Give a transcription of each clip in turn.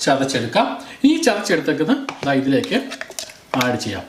ചതച്ചെടുക്കാം. ഈ ചതച്ചെടുത്തേക്കുന്ന ഇതിലേക്ക് ആഡ് ചെയ്യാം.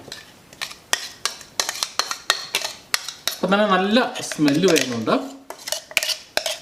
അപ്പം തന്നെ നല്ല സ്മെല്ല് വരുന്നുണ്ട്.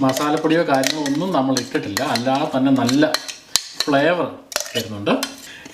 മസാലപ്പൊടിയോ കാര്യങ്ങളോ ഒന്നും നമ്മൾ ഇട്ടിട്ടില്ല. അല്ലാതെ തന്നെ നല്ല ഫ്ലേവർ വരുന്നുണ്ട്.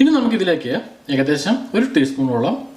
ഇനി നമുക്കിതിലേക്ക് ഏകദേശം ഒരു ടീസ്പൂണോളം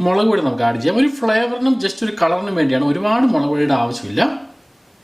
മുളക് പൊടി നമുക്ക് ആഡ് ചെയ്യാം. ഒരു ഫ്ലേവറിനും ജസ്റ്റ് ഒരു കളറിനും വേണ്ടിയാണ് ഒരുപാട് മുളക് പൊടിയുടെ ആവശ്യമില്ല.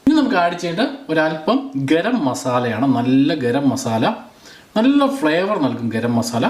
ഇനി നമുക്ക് ആഡ് ചെയ്യേണ്ട ഒരല്പം ഗരം മസാലയാണ്. നല്ല ഗരം മസാല. നല്ല ഫ്ലേവർ നൽകും ഗരം മസാല.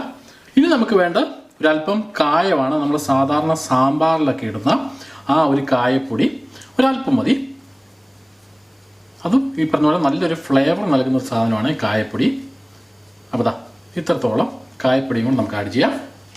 ഇനി നമുക്ക് വേണ്ട ഒരല്പം കായമാണ് നമ്മൾ സാധാരണ സാമ്പാറിലൊക്കെ ഇടുന്ന ആ ഒരു കായപ്പൊടി ഒരല്പം മതി. അതും ഈ പറഞ്ഞ പോലെ നല്ലൊരു ഫ്ലേവർ നൽകുന്ന ഒരു സാധനമാണ് കായപ്പൊടി. അപ്പോൾ ദാ ഇത്രത്തോളം കായപ്പൊടിയും കൂടെ നമുക്ക് ആഡ് ചെയ്യാം.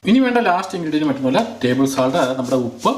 ഇനി വേണ്ട ലാസ്റ്റ് ഇൻഗ്രീഡിയന്റ് മറ്റൊന്നുമല്ല ടേബിൾ സാൾട്ട് അതായത് നമ്മുടെ ഉപ്പ്.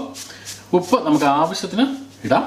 ഉപ്പ് നമുക്ക് ആവശ്യത്തിന് ഇടാം.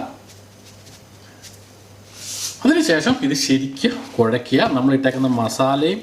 അതിനുശേഷം ഇത് ശരിക്കും കുഴയ്ക്കുക. നമ്മൾ ഇട്ടേക്കുന്ന മസാലയും